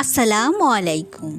আসসালামু আলাইকুম।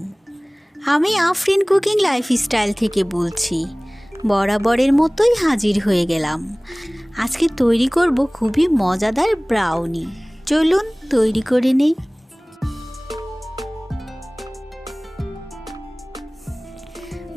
আমি আফরিন কুকিং লাইফস্টাইল থেকে বলছি, বরাবরের মতোই হাজির হয়ে গেলাম। আজকে তৈরি করব খুবই মজাদার ব্রাউনি। চলুন তৈরি করে নেই।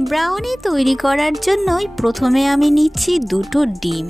ব্রাউনি তৈরি করার জন্যই প্রথমে আমি নিচ্ছি দুটো ডিম।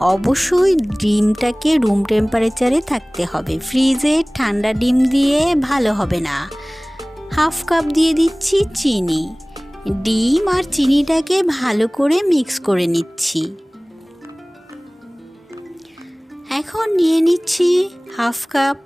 অবশ্যই ডিমটাকে রুম টেম্পারেচারে থাকতে হবে। ফ্রিজে ঠান্ডা ডিম দিয়ে ভালো হবে না। হাফ কাপ দিয়ে দিচ্ছি চিনি। ডিম আর চিনিটাকে ভালো করে মিক্স করে নিচ্ছি। এখন নিয়ে নিচ্ছি হাফ কাপ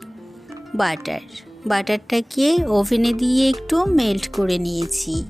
বাটার বাটারটাকে ওভেনে দিয়ে একটু মেল্ট করে নিয়েছি।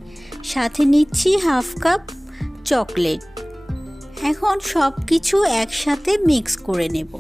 সাথে নিচ্ছি হাফ কাপ চকলেট এখন সব কিছু একসাথে মিক্স করে নেব।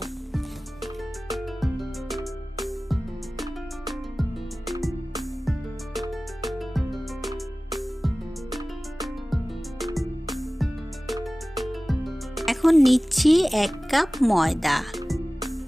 এখন নিচ্ছি এক কাপ ময়দা।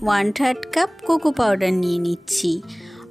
One third cup cocoa powder নিয়ে নিচ্ছি।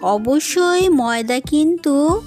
অবশ্যই ময়দা কিন্তু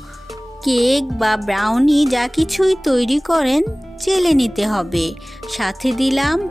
কেক বা ব্রাউনি যা কিছুই তৈরি করেন চেলে নিতে হবে। সাথে দিলাম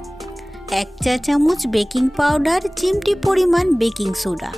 এক চা চামচ বেকিং পাউডার, চিমটি পরিমাণ বেকিং সোডা।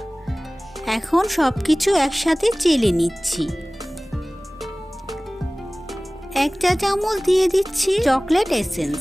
এখন সব কিছু একসাথে চেলে নিচ্ছি। এক চা চামচ দিয়ে দিচ্ছি চকলেট এসেন্স।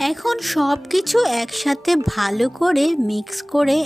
এখন সব কিছু একসাথে ভালো করে মিক্স করে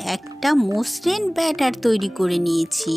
একটা মসৃণ ব্যাটার তৈরি করে নিয়েছি।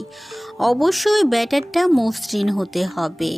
অবশ্যই ব্যাটারটা মসৃণ হতে হবে।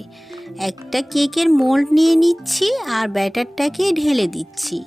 একটা কেকের মোল্ড নিয়ে নিচ্ছি আর ব্যাটারটাকে ঢেলে দিচ্ছি।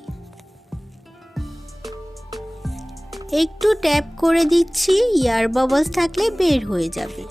একটু ট্যাপ করে দিচ্ছি ইয়ার বাবলস থাকলে বের হয়ে যাবে।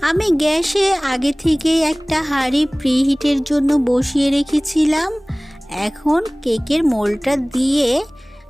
আমি গ্যাসে আগে থেকে একটা হাঁড়ি প্রিহিটের জন্য বসিয়ে রেখেছিলাম। এখন কেকের মোলটা দিয়ে,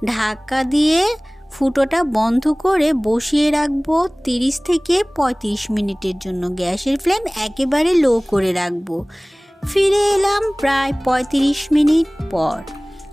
ঢাকা দিয়ে ফুটোটা বন্ধ করে বসিয়ে রাখব তিরিশ থেকে পঁয়ত্রিশ মিনিটের জন্য। গ্যাসের ফ্লেম একেবারে লো করে রাখব। ফিরে এলাম প্রায় পঁয়ত্রিশ মিনিট পর।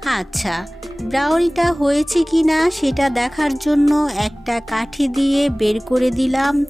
আচ্ছা ব্রাউনিটা হয়েছে কি না সেটা দেখার জন্য একটা কাঠি দিয়ে বের করে দিলাম।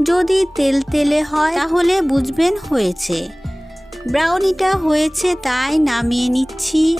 যদি তেল তেলে হয়, তাহলে বুঝবেন হয়েছে। ব্রাউনিটা হয়েছে তাই নামিয়ে নিচ্ছি।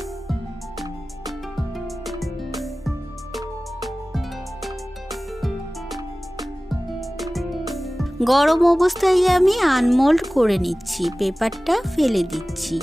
গরম অবস্থায় আমি আনমোল্ড করে নিচ্ছি, পেপারটা ফেলে দিচ্ছি।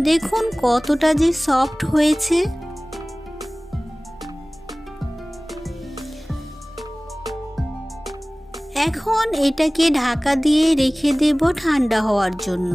দেখুন কতটা যে সফট হয়েছে। এখন এটাকে ঢাকা দিয়ে রেখে দেব ঠান্ডা হওয়ার জন্য।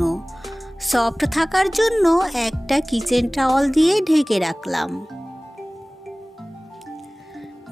সফট থাকার জন্য একটা কিচেন টাওয়াল দিয়ে ঢেকে রাখলাম।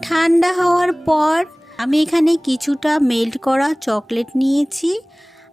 ঠান্ডা হওয়ার পর আমি এখানে কিছুটা মেল্ট করা চকলেট নিয়েছি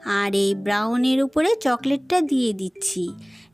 আর এই ব্রাউনের উপরে চকলেটটা দিয়ে দিচ্ছি।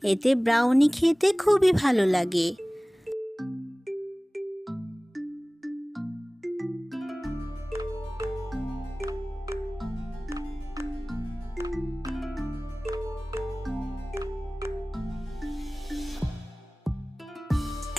এতে ব্রাউনি খেতে খুবই ভালো লাগে।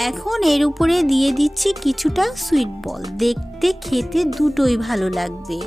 এখন এর উপরে দিয়ে দিচ্ছি কিছুটা সুইট বল দেখতে খেতে দুটোই ভালো লাগবে।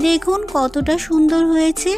দেখুন কতটা সুন্দর হয়েছে।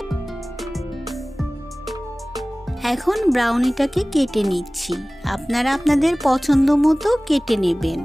এখন ব্রাউনিটাকে কেটে নিচ্ছি। আপনারা আপনাদের পছন্দ মতো কেটে নেবেন।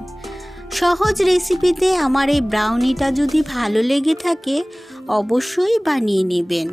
সহজ রেসিপিতে আমার এই ব্রাউনিটা যদি ভালো লেগে থাকে, অবশ্যই বানিয়ে নেবেন।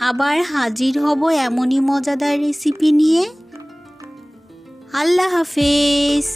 আবার হাজির হব এমনই মজাদার রেসিপি নিয়ে। আল্লাহ হাফেজ।